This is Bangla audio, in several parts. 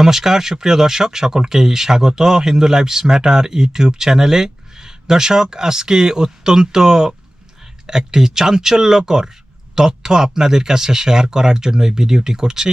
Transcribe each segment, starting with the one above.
নমস্কার, সুপ্রিয় দর্শক, সকলকেই স্বাগত হিন্দু লাইফস ম্যাটার ইউটিউব চ্যানেলে। দর্শক, আজকে অত্যন্ত একটি চাঞ্চল্যকর তথ্য আপনাদের কাছে শেয়ার করার জন্য এই ভিডিওটি করছি।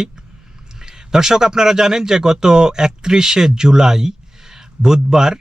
দর্শক, আপনারা জানেন যে গত একত্রিশে জুলাই বুধবার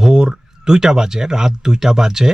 ভোর দুইটা বাজে, রাত দুইটা বাজে,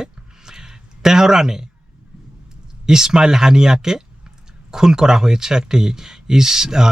তেহরানে ইসমাইল হানিয়াকে খুন করা হয়েছে একটি ইস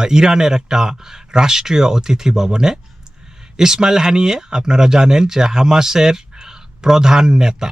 ইরানের একটা রাষ্ট্রীয় অতিথি ভবনে। ইসমাইল হানিয়ে আপনারা জানেন যে হামাসের প্রধান নেতা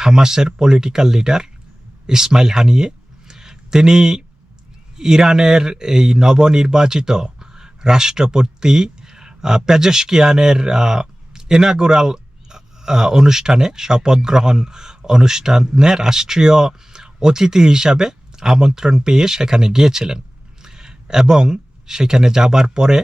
হামাসের পলিটিক্যাল লিডার ইসমাইল হানিয়ে তিনি ইরানের এই নবনির্বাচিত রাষ্ট্রপতি আহ, পেজেশকিয়ানের ইনাগুরাল অনুষ্ঠানে শপথ গ্রহণ অনুষ্ঠানে রাষ্ট্রীয় অতিথি হিসাবে আমন্ত্রণ পেয়ে সেখানে গিয়েছিলেন এবং সেখানে যাবার পরে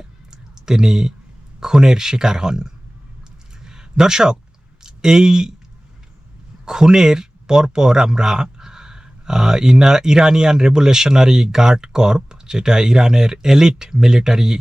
তিনি খুনের শিকার হন। দর্শক, এই খুনের পরপর আমরা ইরানিয়ান রেভলিউশনারি গার্ড কর্প, যেটা ইরানের এলিট মিলিটারি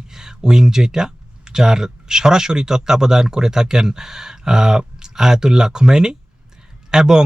উইং যেটা, যার সরাসরি তত্ত্বাবধান করে থাকেন আয়াতুল্লাহ খুমেনি এবং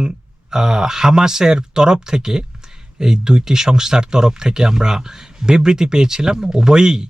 হামাসের তরফ থেকে এই দুইটি সংস্থার তরফ থেকে আমরা বিবৃতি পেয়েছিলাম। উভয়ই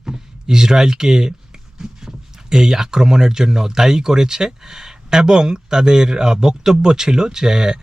ইসরায়েলকে এই আক্রমণের জন্য দায়ী করেছে এবং তাদের বক্তব্য ছিল যে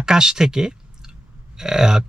আকাশ থেকে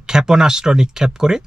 ক্ষেপণাস্ত্র নিক্ষেপ করে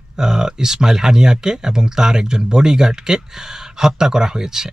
ইসমাইল হানিয়াকে এবং তার একজন বডিগার্ডকে হত্যা করা হয়েছে।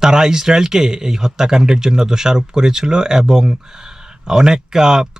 তারা ইসরায়েলকে এই হত্যাকাণ্ডের জন্য দোষারোপ করেছিল এবং অনেক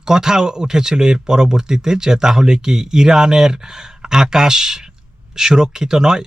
কথা উঠেছিল এর পরবর্তীতে যে তাহলে কি ইরানের আকাশ সুরক্ষিত নয়?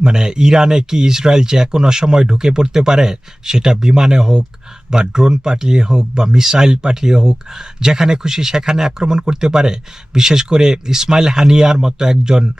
মানে ইরানে কি ইসরায়েল যে কোনো সময় ঢুকে পড়তে পারে, সেটা বিমানে হোক বা ড্রোন পাঠিয়ে হোক বা মিসাইল পাঠিয়ে হোক, যেখানে খুশি সেখানে আক্রমণ করতে পারে। বিশেষ করে ইসমাইল হানিয়ার মতো একজন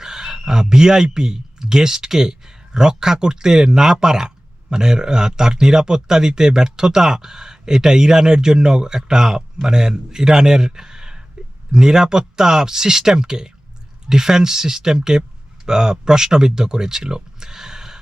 ভিআইপি গেস্টকে রক্ষা করতে না পারা মানে তার নিরাপত্তা দিতে ব্যর্থতা, এটা ইরানের জন্য একটা মানে ইরানের নিরাপত্তা সিস্টেমকে, ডিফেন্স সিস্টেমকে প্রশ্নবিদ্ধ করেছিল।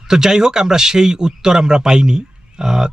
তো যাই হোক, আমরা সেই উত্তর আমরা পাইনি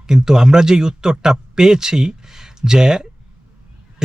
কিন্তু আমরা যেই উত্তরটা পেয়েছি যে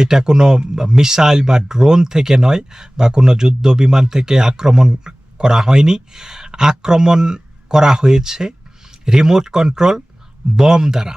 এটা কোনো মিসাইল বা ড্রোন থেকে নয় বা কোনো যুদ্ধ বিমান থেকে আক্রমণ করা হয়নি। আক্রমণ করা হয়েছে রিমোট কন্ট্রোল বম দ্বারা।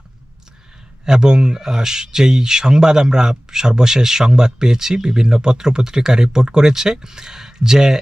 এবং যেই সংবাদ আমরা সর্বশেষ সংবাদ পেয়েছি, বিভিন্ন পত্রপত্রিকা রিপোর্ট করেছে, যে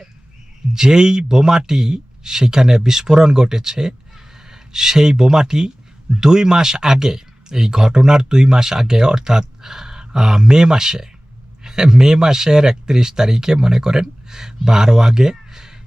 যেই বোমাটি সেখানে বিস্ফোরণ ঘটেছে, সেই বোমাটি দুই মাস আগে, এই ঘটনার দুই মাস আগে, অর্থাৎ মে মাসে, মে মাসের একত্রিশ তারিখে, মনে করেন বা আরও আগে,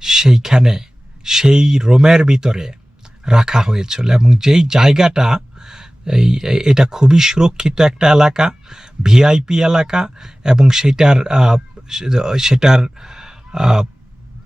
সেইখানে, সেই রোমের ভিতরে রাখা হয়েছিল এবং যেই জায়গাটা, এই, এটা খুবই সুরক্ষিত একটা এলাকা, ভিআইপি এলাকা এবং সেটার সেটার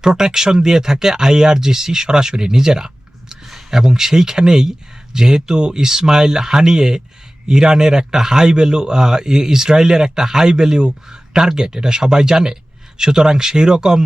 প্রোটেকশন দিয়ে থাকে আইআরজিসি সরাসরি নিজেরা। এবং সেইখানেই যেহেতু ইসমাইল হানিয়ে ইরানের একটা হাই ভ্যালু ইসরায়েলের একটা হাই ভ্যালু টার্গেট এটা সবাই জানে। সুতরাং সেই রকম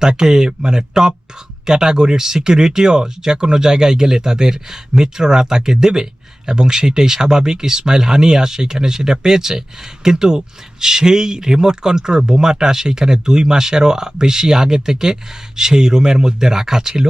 তাকে মানে টপ ক্যাটাগরির সিকিউরিটিও যে কোনো জায়গায় গেলে তাদের মিত্ররা তাকে দেবে এবং সেইটাই স্বাভাবিক। ইসমাইল হানিয়া সেইখানে সেটা পেয়েছে। কিন্তু সেই রিমোট কন্ট্রোল বোমাটা সেইখানে দুই মাসেরও বেশি আগে থেকে সেই রুমের মধ্যে রাখা ছিল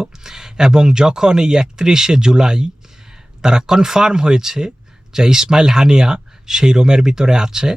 এবং যখন এই একত্রিশে জুলাই তারা কনফার্ম হয়েছে যে ইসমাইল হানিয়া সেই রুমের ভিতরে আছে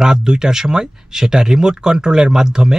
রাত দুইটার সময় সেটা রিমোট কন্ট্রোলের মাধ্যমে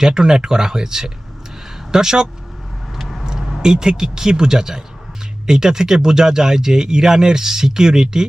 ডেটোনেট করা হয়েছে। দর্শক, এই থেকে কি বোঝা যায়? এইটা থেকে বোঝা যায় যে ইরানের সিকিউরিটি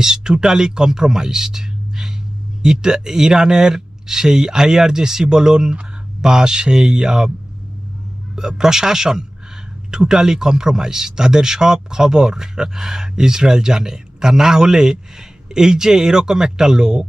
ইজ টোটালি কম্প্রোমাইজড ইরানের সেই আইআরজেসি বলুন বা সেই প্রশাসন টোটালি কম্প্রোমাইজ তাদের সব খবর ইসরায়েল জানে। তা না হলে এই যে এরকম একটা লোক,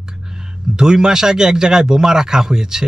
দুই মাস আগে এক জায়গায় বোমা রাখা হয়েছে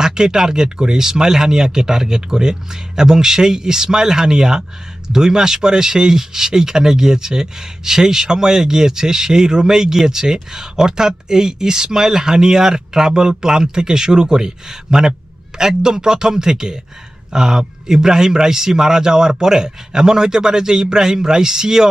তাকে টার্গেট করে, ইসমাইল হানিয়াকে টার্গেট করে এবং সেই ইসমাইল হানিয়া দুই মাস পরে সেই, সেইখানে গিয়েছে, সেই সময়ে গিয়েছে, সেই রুমেই গিয়েছে। অর্থাৎ এই ইসমাইল হানিয়ার ট্রাভেল প্ল্যান থেকে শুরু করে মানে একদম প্রথম থেকে ইব্রাহিম রাইসি মারা যাওয়ার পরে, এমন হইতে পারে যে ইব্রাহিম রাইসিও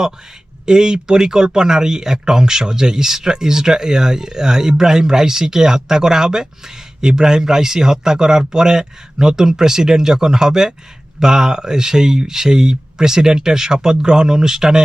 এই পরিকল্পনারই একটা অংশ যে ইসরা ইব্রাহিম রাইসিকে হত্যা করা হবে। ইব্রাহিম রাইসি হত্যা করার পরে নতুন প্রেসিডেন্ট যখন হবে বা সেই সেই প্রেসিডেন্টের শপথ গ্রহণ অনুষ্ঠানে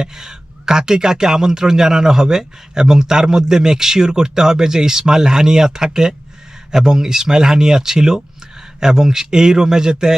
কাকে কাকে আমন্ত্রণ জানানো হবে এবং তার মধ্যে মেকশিওর করতে হবে যে ইসমাইল হানিয়া থাকে এবং ইসমাইল হানিয়া ছিল এবং এই রুমে যেতে,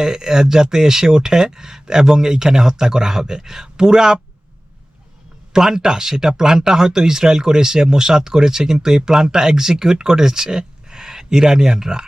যাতে এসে ওঠে এবং এইখানে হত্যা করা হবে। পুরা প্ল্যানটা, সেটা প্ল্যানটা হয়তো ইসরায়েল করেছে, মোসাদ করেছে, কিন্তু এই প্ল্যানটা এক্সিকিউট করেছে। ইরানিয়ানরা।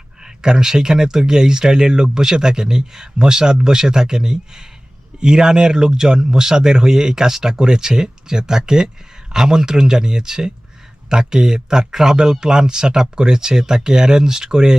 কারণ সেইখানে তো গিয়ে ইসরায়েলের লোক বসে থাকেনি, মোসাদ বসে থাকেনি। ইরানের লোকজন মোসাদের হয়ে এই কাজটা করেছে যে তাকে আমন্ত্রণ জানিয়েছে, তাকে তার ট্রাভেল প্ল্যান সেট আপ করেছে, তাকে অ্যারেঞ্জ করে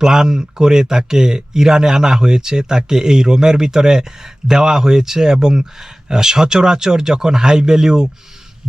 প্ল্যান করে তাকে ইরানে আনা হয়েছে, তাকে এই রোমের ভিতরে দেওয়া হয়েছে এবং সচরাচর যখন হাই ভ্যালিউ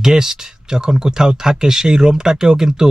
গেস্ট যখন কোথাও থাকে, সেই রোমটাকেও কিন্তু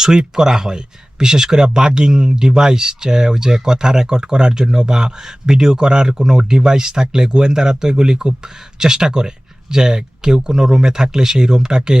সুইপ করা হয়। বিশেষ করে বাগিং ডিভাইস যে ওই যে কথা রেকর্ড করার জন্য বা ভিডিও করার কোনো ডিভাইস থাকলে গোয়েন্দারা তো এগুলি খুব চেষ্টা করে, যে কেউ কোনো রুমে থাকলে সেই রুমটাকে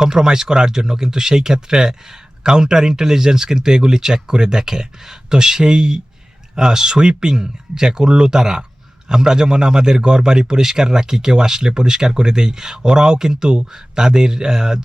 কম্প্রোমাইজ করার জন্য। কিন্তু সেই ক্ষেত্রে কাউন্টার ইন্টেলিজেন্স কিন্তু এগুলি চেক করে দেখে। তো সেই সুইপিং যে করল তারা আমরা যেমন আমাদের ঘর বাড়ি পরিষ্কার রাখি, কেউ আসলে পরিষ্কার করে দেই, ওরাও কিন্তু তাদের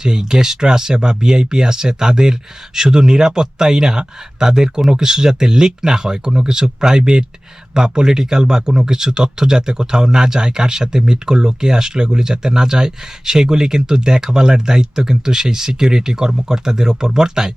যেই গেস্টরা আছে বা ভিআইপি আছে, তাদের শুধু নিরাপত্তাই না, তাদের কোনো কিছু যাতে লিক না হয়, কোনো কিছু প্রাইভেট বা পলিটিক্যাল বা কোনো কিছু তথ্য যাতে কোথাও না যায়, কার সাথে মিট করল, কে আসলো, এগুলি যাতে না যায় সেইগুলি কিন্তু দেখভালের দায়িত্ব কিন্তু সেই সিকিউরিটি কর্মকর্তাদের ওপর বর্তায়।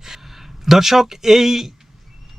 দর্শক, এই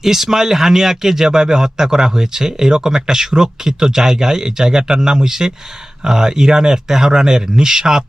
ইসমাইল হানিয়াকে যেভাবে হত্যা করা হয়েছে এরকম একটা সুরক্ষিত জায়গায় এই জায়গাটার নাম আহ, ইরানের তেহরানের নিশাত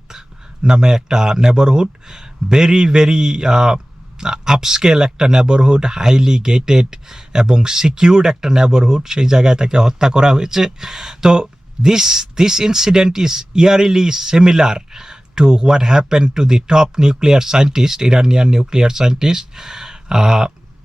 নামে একটা নেবরহুড ভেরি ভেরি আপস্কেল একটা নেবরহুড হাইলি গেটেড এবং সিকিউরড একটা নেবরহুড সেই জায়গায় তাকে হত্যা করা হয়েছে। তো this this incident is nearly similar to what happen to the top nuclear scientist Iranian nuclear scientist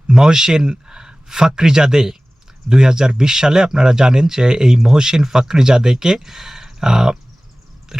Mohsen Fakhrizadeh. দুই হাজার বিশ সালে আপনারা জানেন যে এই মহসিন ফাকরিজাদেকে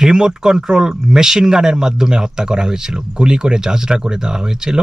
রিমোট কন্ট্রোল মেশিন গানের মাধ্যমে হত্যা করা হয়েছিল। গুলি করে জাজরা করে দেওয়া হয়েছিল।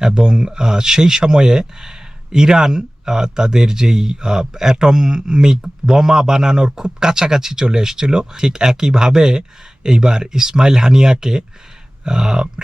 এবং সেই সময়ে ইরান তাদের যেই অ্যাটমিক বোমা বানানোর খুব কাছাকাছি চলে এসেছিল। ঠিক একইভাবে এইবার ইসমাইল হানিয়াকে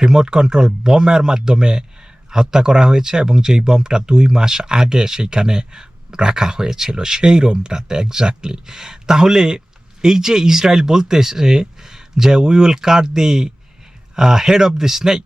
রিমোট কন্ট্রোল বোমের মাধ্যমে হত্যা করা হয়েছে এবং যেই বমটা দুই মাস আগে সেইখানে রাখা হয়েছিল, সেই রোমটাতে এক্স্যাক্টলি তাহলে এই যে ইসরায়েল বলতেছে যে we will cut the head of the snake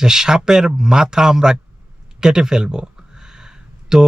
যে সাপের মাথা আমরা কেটে ফেলব। তো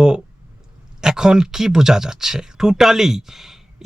এখন কি বোঝা যাচ্ছে? টোটালি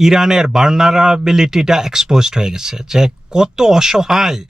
ইরানের বার্নারাবিলিটিটা এক্সপোজড হয়ে গেছে যে কত অসহায়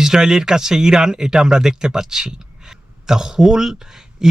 ইসরায়েলের কাছে ইরান, এটা আমরা দেখতে পাচ্ছি। The whole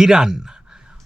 Iran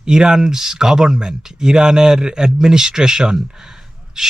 Iran's government ইরানের অ্যাডমিনিস্ট্রেশন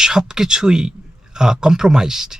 সব কিছুই কম্প্রোমাইজড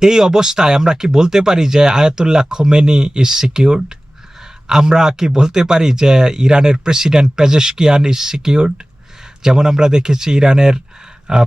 এই অবস্থায় আমরা কি বলতে পারি যে আয়াতুল্লাহ খোমেনি ইজ সিকিউরড আমরা কি বলতে পারি যে ইরানের প্রেসিডেন্ট পেজেশকিয়ান ইজ সিকিউরড যেমন আমরা দেখেছি ইরানের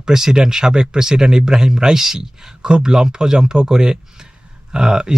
প্রেসিডেন্ট, সাবেক প্রেসিডেন্ট ইব্রাহিম রাইসি খুব লম্ফজম্ফ করে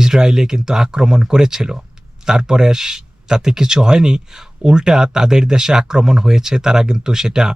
ইসরায়েলে কিন্তু আক্রমণ করেছিল। তারপরে তাতে কিছু হয়নি। উল্টা তাদের দেশে আক্রমণ হয়েছে, তারা কিন্তু সেটা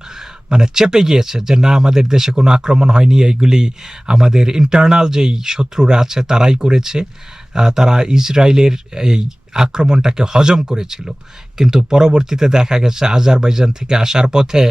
মানে চেপে গিয়েছে যে না, আমাদের দেশে কোনো আক্রমণ হয়নি, এইগুলি আমাদের ইন্টারনাল যেই শত্রুরা আছে তারাই করেছে। তারা ইসরায়েলের এই আক্রমণটাকে হজম করেছিল। কিন্তু পরবর্তীতে দেখা গেছে আজারবাইজান থেকে আসার পথে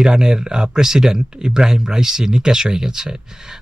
ইরানের প্রেসিডেন্ট ইব্রাহিম রাইসি নিকেশ হয়ে গেছে।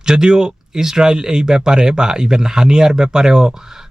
যদিও ইসরায়েল এই ব্যাপারে বা ইভেন হানিয়ার ব্যাপারেও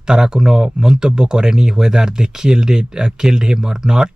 তারা কোনো মন্তব্য করেনি whether they it killed him or not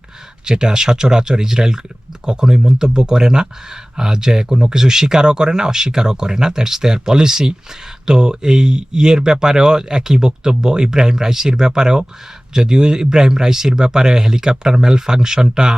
যেটা সচরাচর ইসরায়েল কখনোই মন্তব্য করে না যে কোনো কিছু স্বীকারও করে না, অস্বীকারও করে না দ্যাটস দেয়ার পলিসি তো এই ইয়ের ব্যাপারেও একই বক্তব্য, ইব্রাহিম রাইসির ব্যাপারেও, যদিও ইব্রাহিম রাইসির ব্যাপারে হেলিকপ্টার মেল ফাংশনটা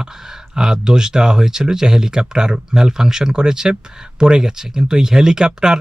দোষ দেওয়া হয়েছিল যে হেলিকপ্টার মেল ফাংশন করেছে, পড়ে গেছে। কিন্তু এই হেলিকপ্টার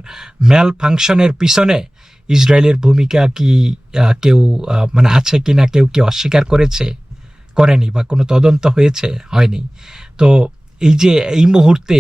মেল ফাংশনের পিছনে ইসরায়েলের ভূমিকা কি কেউ মানে আছে কি না কেউ কি অস্বীকার করেছে, করেনি বা কোনো তদন্ত হয়েছে, হয়নি। তো এই যে এই মুহূর্তে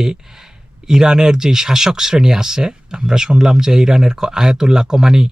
ইরানের যে শাসক শ্রেণি আছে, আমরা শুনলাম যে ইরানের আয়াতুল্লাহ কোমানি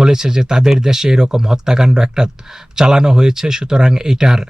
বলেছে যে তাদের দেশে এরকম হত্যাকাণ্ড একটা চালানো হয়েছে, সুতরাং এটার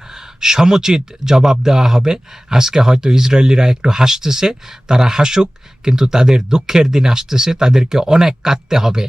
সমুচিত জবাব দেওয়া হবে। আজকে হয়তো ইসরায়েলিরা একটু হাসতেছে, তারা হাসুক, কিন্তু তাদের দুঃখের দিন আসতেছে, তাদেরকে অনেক কাঁদতে হবে,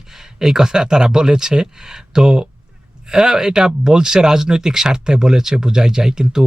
এই কথা তারা বলেছে। তো এটা বলছে রাজনৈতিক স্বার্থে বলেছে, বোঝাই যায়, কিন্তু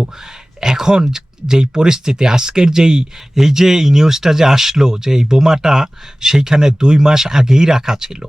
এখন যেই পরিস্থিতি, আজকের যেই, এই যে এই নিউজটা যে আসলো, যে এই বোমাটা সেইখানে দুই মাস আগেই রাখা ছিল।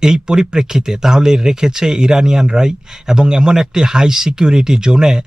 এই পরিপ্রেক্ষিতে তাহলে রেখেছে ইরানিয়ানরাই এবং এমন একটি হাই সিকিউরিটি জোনে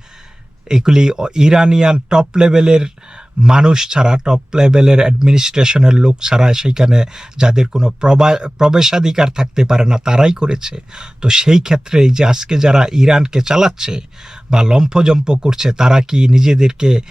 এগুলি ইরানিয়ান টপ লেভেলের মানুষ ছাড়া টপ লেভেলের অ্যাডমিনিস্ট্রেশনের লোক ছাড়া সেইখানে যাদের কোনো প্রবা- প্রবেশাধিকার থাকতে পারে না, তারাই করেছে। তো সেই ক্ষেত্রে এই যে আজকে যারা ইরানকে চালাচ্ছে বা লম্ফজম্প করছে, তারা কি নিজেদেরকে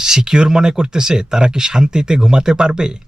সিকিউর মনে করতেছে? তারা কি শান্তিতে ঘুমাতে পারবে?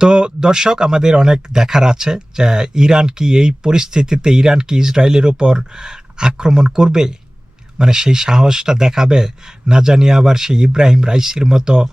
তো দর্শক, আমাদের অনেক দেখার আছে যে ইরান কি এই পরিস্থিতিতে, ইরান কি ইসরায়েলের ওপর আক্রমণ করবে? মানে সেই সাহসটা দেখাবে, না জানি আবার সেই ইব্রাহিম রাইসির মতো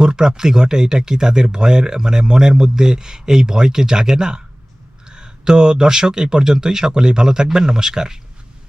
হুরপ্রাপ্তি ঘটে, এটা কি তাদের ভয়ের মানে মনের মধ্যে এই ভয়কে জাগে না? তো দর্শক, এই পর্যন্তই। সকলেই ভালো থাকবেন। নমস্কার।